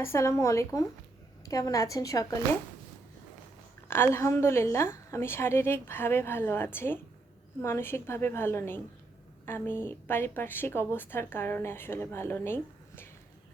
আসসালামু আলাইকুম। কেমন আছেন সকলে? আলহামদুলিল্লাহ, আমি শারীরিকভাবে ভালো আছি, মানসিকভাবে ভালো নেই। আমি পারিপার্শ্বিক অবস্থার কারণে আসলে ভালো নেই।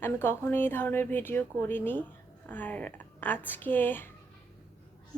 আমি কখনো এই ধরনের ভিডিও করিনি, আর আজকে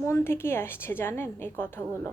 মন থেকেই আসছে, জানেন এই কথাগুলো।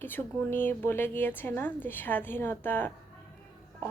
কিছু গুণী বলে গিয়েছে না যে স্বাধীনতা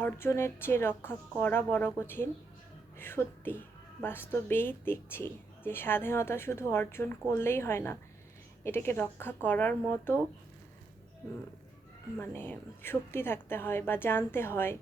অর্জনের চেয়ে রক্ষা করা বড় কঠিন। সত্যি, বাস্তবেই দেখছি যে স্বাধীনতা শুধু অর্জন করলেই হয় না, এটাকে রক্ষা করার মতো মানে শক্তি থাকতে হয় বা জানতে হয়,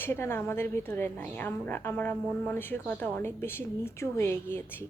সেটা না আমাদের ভিতরে নাই। আমরা আমরা মন মানসিকতা অনেক বেশি নিচু হয়ে গিয়েছি।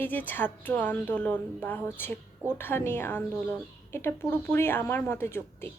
এই যে ছাত্র আন্দোলন বা হচ্ছে কোঠা নিয়ে আন্দোলন, এটা পুরোপুরি আমার মতে যৌক্তিক।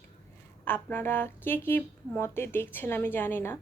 আপনারা কে কী মতে দেখছেন আমি জানি না।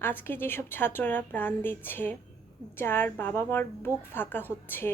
আজকে যেসব ছাত্ররা প্রাণ দিচ্ছে, যার বাবা মার বুক ফাঁকা হচ্ছে,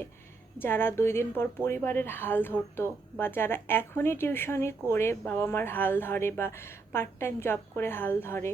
যারা দুই দিন পর পরিবারের হাল ধরতো বা যারা এখনই টিউশনি করে বাবা মার হাল ধরে বা পার্ট টাইম জব করে হাল ধরে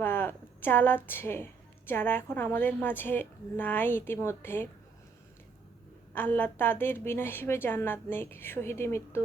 বা চালাচ্ছে, যারা এখন আমাদের মাঝে নাই ইতিমধ্যে, আল্লাহ তাদের বিনা হিসেবে জান্নাত নেক শহীদি মৃত্যু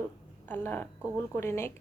আল্লাহ কবুল করে নেক।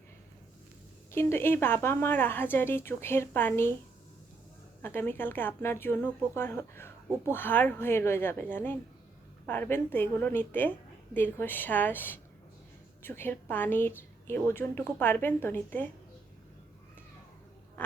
কিন্তু এই বাবা মার আহাজারি, চোখের পানি আগামীকালকে আপনার জন্য উপকার উপহার হয়ে রয়ে যাবে, জানেন? পারবেন তো এগুলো নিতে? দীর্ঘশ্বাস, চোখের পানির এই ওজনটুকু পারবেন তো নিতে?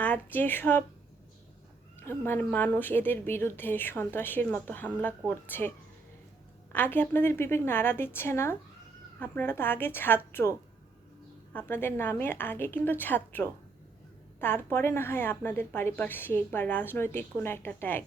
আর যেসব মানে মানুষ এদের বিরুদ্ধে সন্ত্রাসীর মতো হামলা করছে, আগে আপনাদের বিবেক নাড়া দিচ্ছে না? আপনারা তো আগে ছাত্র। আপনাদের নামের আগে কিন্তু ছাত্র। তারপরে না হয় আপনাদের পারিপার্শ্বিক বা রাজনৈতিক কোনো একটা ট্যাগ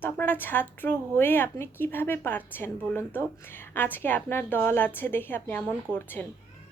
তো আপনারা ছাত্র হয়ে আপনি কীভাবে পারছেন বলুন তো? আজকে আপনার দল আছে দেখে আপনি এমন করছেন।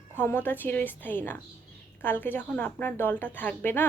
ক্ষমতা চিরস্থায়ী না। কালকে যখন আপনার দলটা থাকবে না,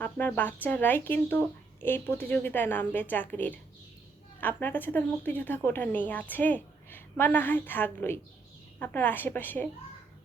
আপনার বাচ্চারাই কিন্তু এই প্রতিযোগিতায় নামবে চাকরির। আপনার কাছে তার মুক্তিযোদ্ধা কোটা নেই, আছে? বা না হয় থাকলোই। আপনার আশেপাশে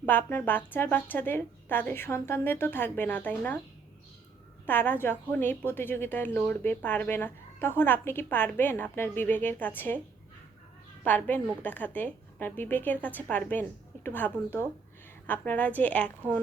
বা আপনার বাচ্চার বাচ্চাদের, তাদের সন্তানদের তো থাকবে না, তাই না? তারা যখন এই প্রতিযোগিতায় লড়বে, পারবে না, তখন আপনি কি পারবেন আপনার বিবেকের কাছে? পারবেন মুখ দেখাতে? আপনার বিবেকের কাছে পারবেন? একটু ভাবুন তো। আপনারা যে এখন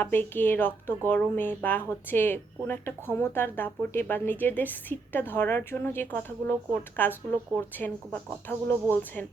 আবেগে, রক্ত গরমে বা হচ্ছে কোনো একটা ক্ষমতার দাপটে বা নিজেদের সিটটা ধরার জন্য যে কথাগুলো কাজগুলো করছেন বা কথাগুলো বলছেন,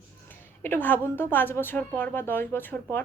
একটু ভাবুন তো পাঁচ বছর পর বা দশ বছর পর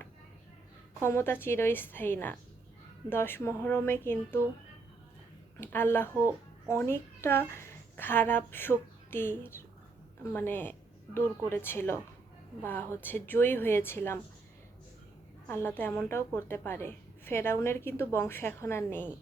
ক্ষমতা চিরস্থায়ী না। দশ মহরমে কিন্তু আল্লাহ অনেকটা খারাপ শক্তির মানে দূর করেছিল বা হচ্ছে জয়ী হয়েছিলাম। আল্লাহ তো এমনটাও করতে পারে। ফেরাউনের কিন্তু বংশ এখন আর নেই।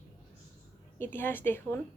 ইতিহাস দেখুন।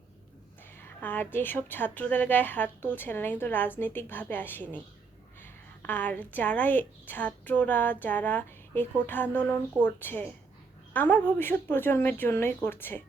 আর যেসব ছাত্রদের গায়ে হাত তুলছেন না কিন্তু রাজনৈতিকভাবে আসেনি। আর যারা ছাত্ররা, যারা এই কোঠা আন্দোলন করছে। আমার ভবিষ্যৎ প্রজন্মের জন্যই করছে।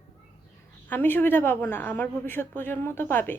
আমি সুবিধা পাবো না, আমার ভবিষ্যৎ প্রজন্ম তো পাবে।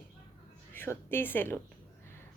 সত্যিই সেলুট।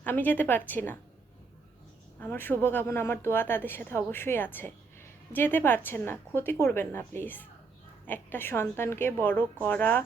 আমি যেতে পারছি না। আমার শুভকামনা, আমার দোয়া তাদের সাথে অবশ্যই আছে। যেতে পারছেন না, ক্ষতি করবেন না, প্লিজ। একটা সন্তানকে বড় করা,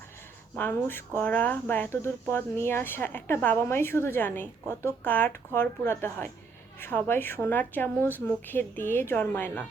মানুষ করা বা এত দূর পথ নিয়ে আসা, একটা বাবা মাই শুধু জানে কত কাঠ খড় পুরাতে হয়। সবাই সোনার চামচ মুখে দিয়ে জন্মায় না।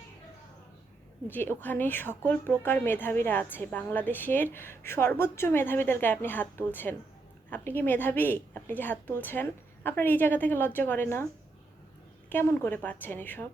যে ওখানে সকল প্রকার মেধাবীরা আছে, বাংলাদেশের সর্বোচ্চ মেধাবীদের গায়ে আপনি হাত তুলছেন। আপনি কি মেধাবী? আপনি যে হাত তুলছেন, আপনার এই জায়গা থেকে লজ্জা করে না? কেমন করে পাচ্ছেন এসব?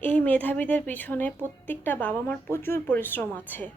এই মেধাবীদের পিছনে প্রত্যেকটা বাবা মার প্রচুর পরিশ্রম আছে।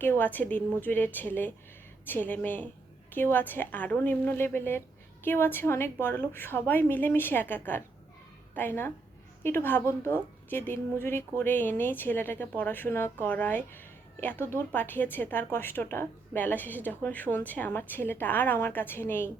কেউ আছে দিনমজুরের ছেলে ছেলে মেয়ে, কেউ আছে আরও নিম্ন লেভেলের কেউ আছে অনেক বড়লোক, সবাই মিলেমিশে একাকার, তাই না? একটু ভাবুন তো, যে দিনমজুরি করে এনে ছেলেটাকে পড়াশোনা করায়, এত দূর পাঠিয়েছে তার কষ্টটা। বেলা শেষে যখন শুনছে আমার ছেলেটা আর আমার কাছে নেই।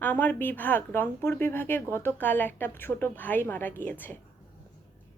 আমার বিভাগ, রংপুর বিভাগে গতকাল একটা ছোট ভাই মারা গিয়েছে।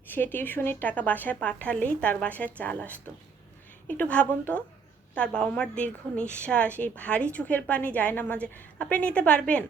সে টিউশনির টাকা বাসায় পাঠালেই তার বাসায় চাল আসতো। একটু ভাবুন তো তার বাবা মার দীর্ঘ নিঃশ্বাস, এই ভারী চোখের পানি যায় না মাঝে। আপনি নিতে পারবেন।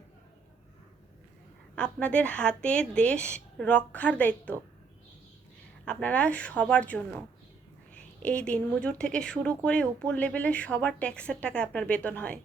আপনাদের হাতে দেশ রক্ষার দায়িত্ব। আপনারা সবার জন্য। এই দিনমজুর থেকে শুরু করে উপর লেভেলের সবার ট্যাক্সের টাকায় আপনার বেতন হয়,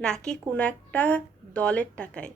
নাকি কোনো একটা দলের টাকায়।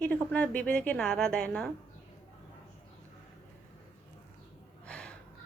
এরকম আপনার বিবেকে নাড়া দেয় না।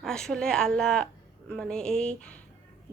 আসলে আল্লাহ মানে এই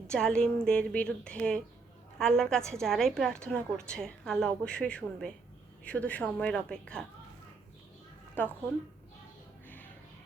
জালিমদের বিরুদ্ধে আল্লাহর কাছে যারাই প্রার্থনা করছে, আল্লাহ অবশ্যই শুনবে। শুধু সময়ের অপেক্ষা। তখন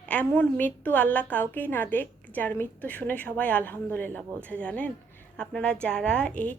এমন মৃত্যু আল্লাহ কাউকেই না দেখ, যার মৃত্যু শুনে সবাই আলহামদুলিল্লাহ বলছে, জানেন? আপনারা যারা এই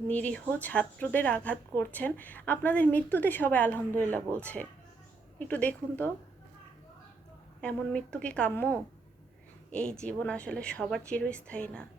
নিরীহ ছাত্রদের আঘাত করছেন, আপনাদের মৃত্যুতে সবাই আলহামদুলিল্লাহ বলছে। একটু দেখুন তো, এমন মৃত্যু কি কাম্য? এই জীবন আসলে সবার চিরস্থায়ী না।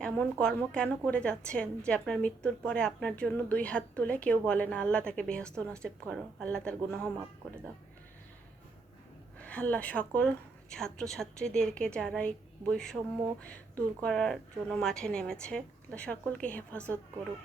এমন কর্ম কেন করে যাচ্ছেন যে আপনার মৃত্যুর পরে আপনার জন্য দুই হাত তুলে কেউ বলে না, আল্লাহ তাকে বেহস্ত নসিব করো, আল্লাহ তার গুনাহ মাফ করে দাও। আল্লাহ সকল ছাত্রছাত্রীদেরকে যারা এই বৈষম্য দূর করার জন্য মাঠে নেমেছে, আল্লাহ সকলকে হেফাজত করুক।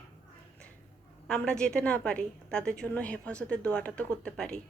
আমরা যেতে না পারি, তাদের জন্য হেফাজতের দোয়াটা তো করতে পারি।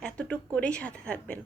এতটুক করেই সাথে থাকবেন।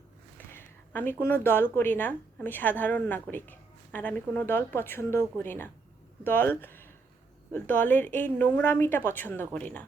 আমি কোনো দল করি না, আমি সাধারণ নাগরিক। আর আমি কোনো দল পছন্দও করি না। দল, দলের এই নোংরামিটা পছন্দ করি না।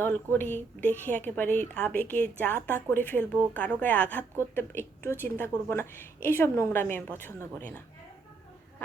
দল করি, দেখে একেবারে আবেগে যা তা করে ফেলব, কারও গায়ে আঘাত করতে একটুও চিন্তা করব না, এইসব নোংরামি আমি পছন্দ করি না।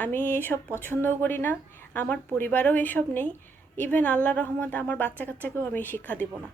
আমি এইসব পছন্দও করি না, আমার পরিবারেও এসব নেই, ইভেন আল্লাহ রহমত আমার বাচ্চা কাচ্চাকেও আমি শিক্ষা দিব না,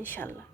ইনশাল্লাহ।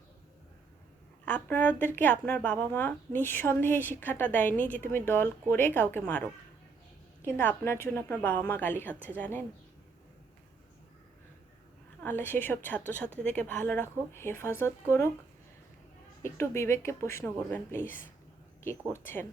আপনাদেরকে আপনার বাবা মা নিঃসন্দেহে শিক্ষাটা দেয়নি যে তুমি দল করে কাউকে মারো। কিন্তু আপনার জন্য আপনার বাবা মা গালি খাচ্ছে, জানেন? আল্লাহ সেসব ছাত্রছাত্রীদেরকে ভালো রাখুক, হেফাজত করুক। একটু বিবেককে প্রশ্ন করবেন প্লিজ কি করছেন?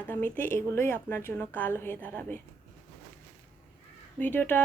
আগামীতে এগুলোই আপনার জন্য কাল হয়ে দাঁড়াবে। ভিডিওটা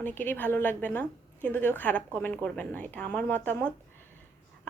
অনেকেরই ভালো লাগবে না, কিন্তু কেউ খারাপ কমেন্ট করবেন না। এটা আমার মতামত।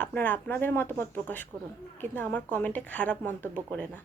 আপনারা আপনাদের মতামত প্রকাশ করুন, কিন্তু আমার কমেন্টে খারাপ মন্তব্য করে না।